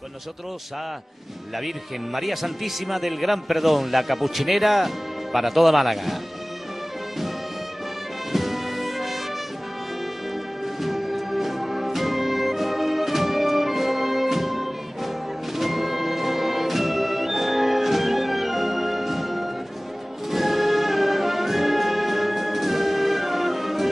con nosotros a la Virgen María Santísima del Gran Perdón, la capuchinera para toda Málaga.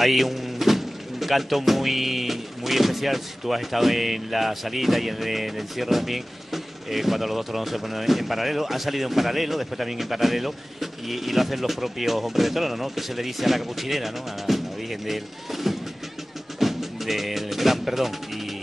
Hay un, canto muy, muy especial, si tú has estado en la salida y en el, en el encierro también, eh, cuando los dos tronos se ponen en paralelo, han salido en paralelo, después también en paralelo, y, lo hacen los propios hombres de trono, ¿no? Que se le dice a la capuchinera, ¿no? A la Virgen del, del Gran Perdón, y,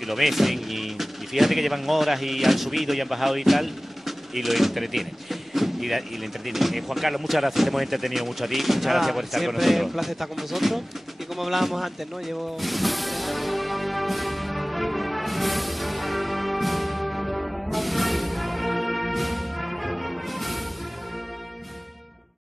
y lo besen, y, y fíjate que llevan horas y han subido y han bajado y tal, y lo entretienen y, le entretiene. Eh, Juan Carlos, muchas gracias, te hemos entretenido mucho a ti, muchas gracias por estar con nosotros. Es un placer estar con vosotros y como hablábamos antes, ¿no? Llevo...